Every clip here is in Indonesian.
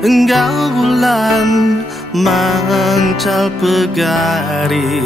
Engkau bulan mancal pegari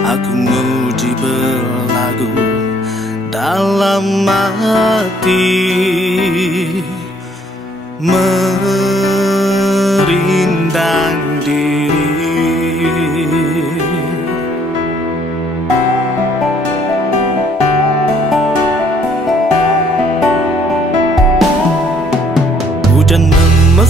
Aku muji berlagu dalam hati.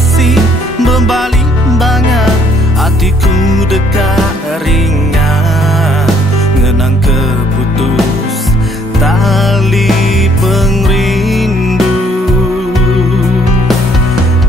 masih banget Hatiku dekat ringan. Ngenang keputus tali pengrindu.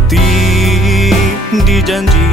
Tindih janji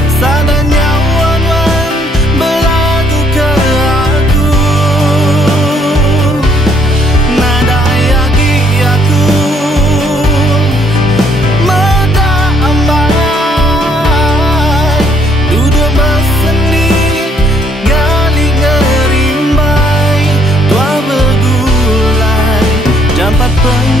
bright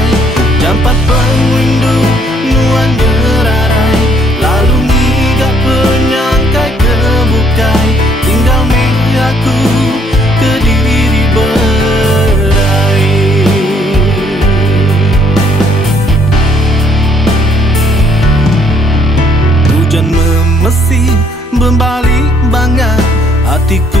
kasih Membalik banget hatiku